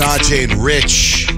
Johnjay and Rich.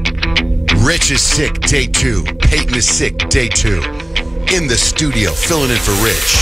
Rich is sick, day two. Peyton is sick, day two. In the studio, filling in for Rich.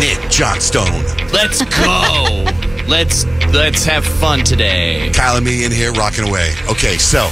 Nick Johnstone. Let's go. let's let's have fun today. Kyle and me in here rocking away. Okay, so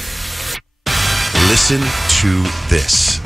listen to this.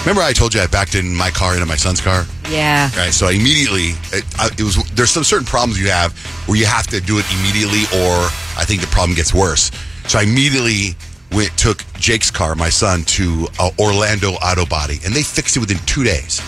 Remember I told you I backed in my car into my son's car? Yeah. Right. So I immediately, it, I, it was there's some certain problems you have where you have to do it immediately, or I think the problem gets worse. So I immediately went took Jake's car, my son, to uh, Orlando Auto Body, and they fixed it within two days.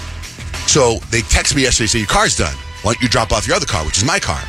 So they texted me yesterday, say your car's done. Why don't you drop off your other car, which is my car?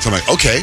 So I'm like, okay.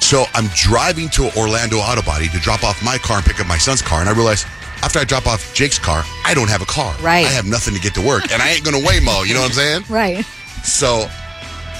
So I'm driving to Orlando Auto Body to drop off my car and pick up my son's car, and I realized after I drop off Jake's car, I don't have a car. Right. I have nothing to get to work, and I ain't gonna Waymo. You know what I'm saying? Right. So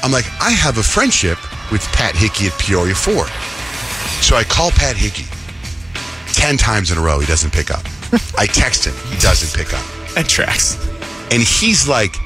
I'm like, I have a friendship with Pat Hickey at Peoria Ford. So I call Pat Hickey 10 times in a row. He doesn't pick up. I text him. He doesn't pick up. That tracks. And he's like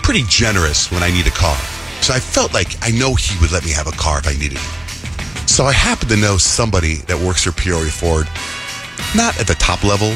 pretty generous when I need a car. So I felt like I know he would let me have a car if I needed it. So I happen to know somebody that works for Peoria Ford, not at the top level,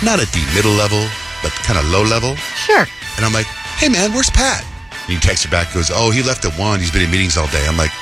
not at the middle level, but kind of low level. Sure. And I'm like, hey man, where's Pat? And he texts me back, goes, oh, he left at one. He's been in meetings all day. I'm like,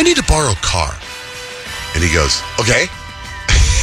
I need to borrow a car. And he goes, okay.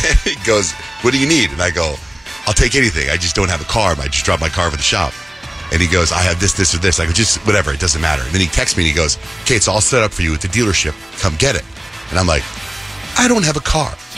he goes, what do you need? And I go, I'll take anything. I just don't have a car. I just dropped my car for the shop. And he goes, I have this, this, or this. I go, just whatever. It doesn't matter. And then he texts me and he goes, okay, it's all set up for you at the dealership. Come get it. And I'm like, I don't have a car.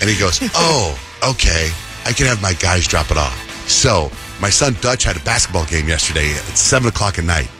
and he goes, Oh, okay. I can have my guys drop it off. So my son Dutch had a basketball game yesterday at seven o'clock at night.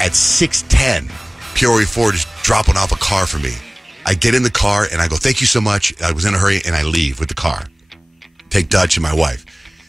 At six ten, Peoria Ford is dropping off a car for me. I get in the car and I go, Thank you so much. I was in a hurry and I leave with the car. Take Dutch and my wife.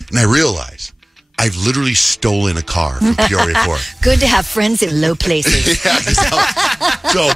And I realize I've literally stolen a car from Peoria Ford. Good to have friends in low places. Yeah, so,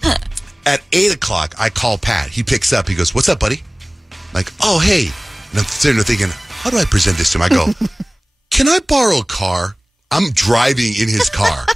so at eight o'clock, I call Pat. He picks up. He goes, "What's up, buddy?" I'm like, "Oh, hey." And I'm sitting there thinking, "How do I present this to him?" I go, "Can I borrow a car?" I'm driving in his car.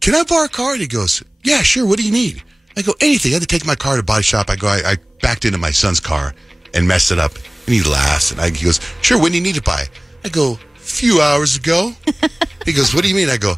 Can I borrow a car? And he goes, "Yeah, sure. What do you need?" I go, "Anything." I had to take my car to body shop. I go, I, I backed into my son's car and messed it up. And he laughs and I, he goes, "Sure. When do you need it by?" I go, "Few hours ago." he goes, "What do you mean?" I go,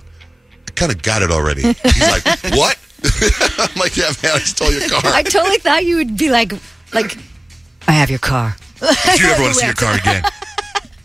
I kind of got it already. He's like, what? I'm like, yeah, man, I stole your car. I totally thought you would be like, like, I have your car. you never want to see your car again.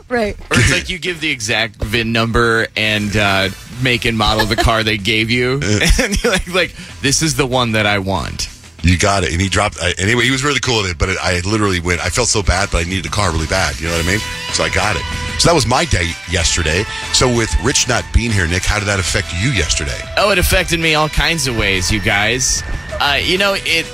Right. Or it's like you give the exact VIN number and uh, make and model of the car they gave you, and you're like, like, this is the one that I want. You got it. And he dropped, I, anyway, he was really cool with it, but it, I literally went, I felt so bad, but I needed a car really bad. You know what I mean? So I got it. So that was my day yesterday. So with Rich not being here, Nick, how did that affect you yesterday? Oh, it affected me all kinds of ways, you guys. Uh, you know, it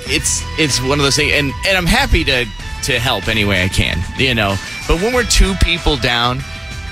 it's it's one of those things, and and I'm happy to to help any way I can. You know, but when we're two people down,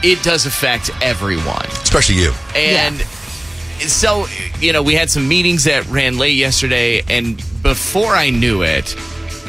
it does affect everyone. Especially you. And so, you know, we had some meetings that ran late yesterday, and before I knew it,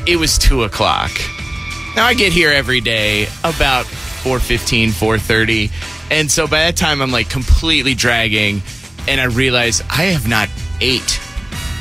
it was two o'clock. Now I get here every day about 4.15, 4.30. And so by that time, I'm like completely dragging, and I realize I have not ate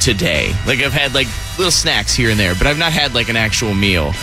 today. Like I've had like little snacks here and there, but I've not had like an actual meal.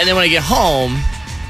And then when I get home,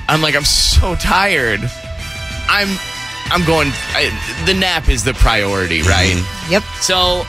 I'm like, I'm so tired. I'm, I'm going. I, the nap is the priority, mhm. right? Yep. So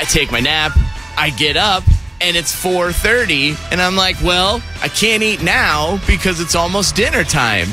I take my nap. I get up, and it's 4:30, and I'm like, well, I can't eat now because it's almost dinner time.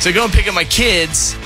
So I go and pick up my kids,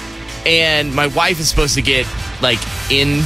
and my wife is supposed to get like in,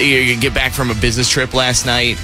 you get back from a business trip last night.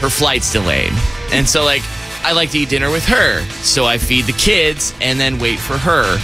Her flight's delayed, and so like I like to eat dinner with her. So I feed the kids and then wait for her.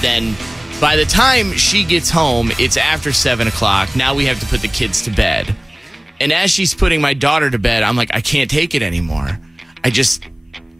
Then by the time she gets home, it's after seven o'clock. Now we have to put the kids to bed. And as she's putting my daughter to bed, I'm like, I can't take it anymore. I just,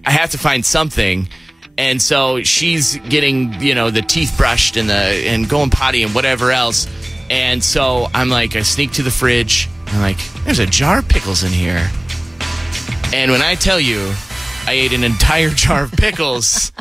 I have to find something. And so she's getting, you know, the teeth brushed and the, and going potty and whatever else. And so I'm like, I sneak to the fridge. I'm like, there's a jar of pickles in here. And when I tell you, I ate an entire jar of pickles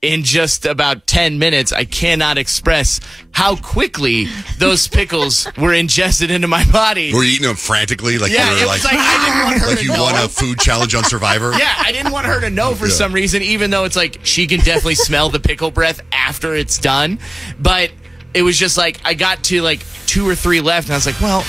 in just about 10 minutes, I cannot express how quickly those pickles were ingested into my body. Were you eating them frantically? Like Yeah, you it were was like, like I didn't want her like to you know. won a food challenge on Survivor? Yeah, I didn't want her to know for Yeah. some reason, even though it's like she can definitely smell the pickle breath after it's done. But it was just like I got to like two or three left, and I was like, well,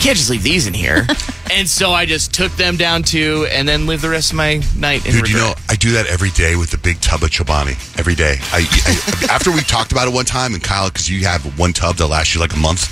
can't just leave these in here. and so I just took them down too, and then lived the rest of my night in Dude, you know. I do that every day with the big tub of Chobani. Every day. I, I after we talked about it one time, and Kyle, because you have one tub that lasts you like a month,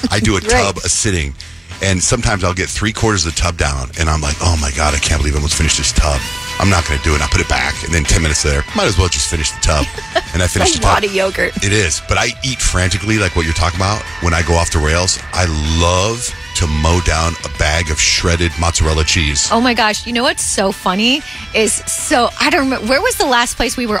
I do a tub a sitting, and sometimes I'll get three quarters of the tub down, and I'm like, oh my god, I can't believe I almost finished this tub. I'm not going to do it. I put it back, and then ten minutes later, might as well just finish the tub, and I finish Like the tub. body yogurt. It is, but I eat frantically, like what you're talking about. When I go off the rails, I love to mow down a bag of shredded mozzarella cheese. Oh my gosh! You know what's so funny is so I don't remember where was the last place we were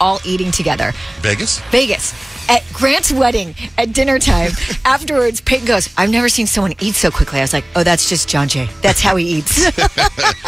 all eating together. Vegas? Vegas. At Grant's wedding at dinner time. Afterwards, Peyton goes, I've never seen someone eat so quickly. I was like, oh, that's just John Jay. That's how he eats.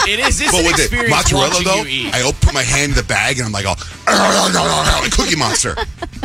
It is. It's But with the experience mozzarella though. I op- put my hand in the bag and I'm like, oh, Cookie Monster.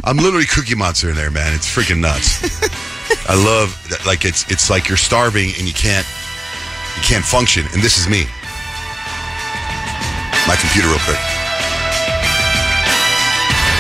I'm literally Cookie Monster in there, man. It's freaking nuts. I love that. Like it's it's like you're starving and you can't you can't function. And this is me. My computer, real quick.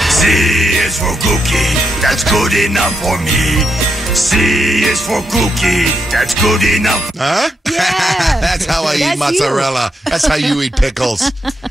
C is for cookie, that's good enough for me. C is for cookie, that's good enough. Huh? Yeah. That's how I That's eat mozzarella. That's how you eat pickles.